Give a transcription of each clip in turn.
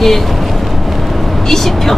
이게 20평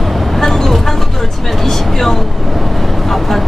한국 한국으로 치면 20평 아파트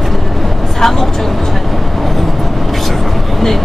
3억 정도 차이. 비싸다. 네.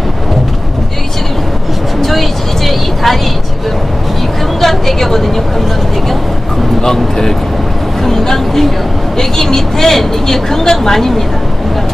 여기 지금 저희 이제 이 다리 지금 이 금강대교거든요. 금강대교. 금강대교. 금강대교. 여기 밑에 이게 금강만입니다. 금강.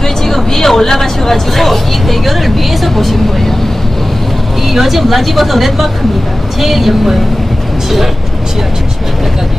저희 지금 위에 올라가셔가지고 이 대교를 위에서 보실 거예요. 이 요즘 라지버섯 랜드마크입니다. 제일 예뻐요. 지하, 지하 70m까지.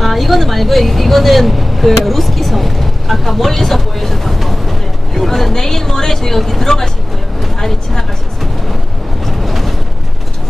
아 이거는 말고요. 이- 이거는 그 루스키성. 아까 멀리서 보여줬던 거. 네. 이거는 내일 모레 저희 여기 들어가실 거예요. 그 다리 지나가셔서.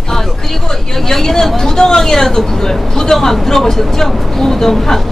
아 그리고 여, 여기는 부동항이라도 불러요. 부동항 들어보셨죠? 부동항.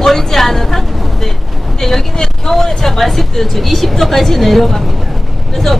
멀지 않은 항. 네. 근데 여기는 겨울에 제가 말씀드렸죠. 20도까지 내려갑니다. 그래서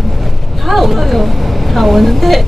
다 오요. 다 오는데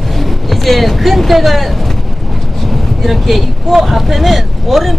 이제 큰 배가 이렇게 있고 앞에는 얼음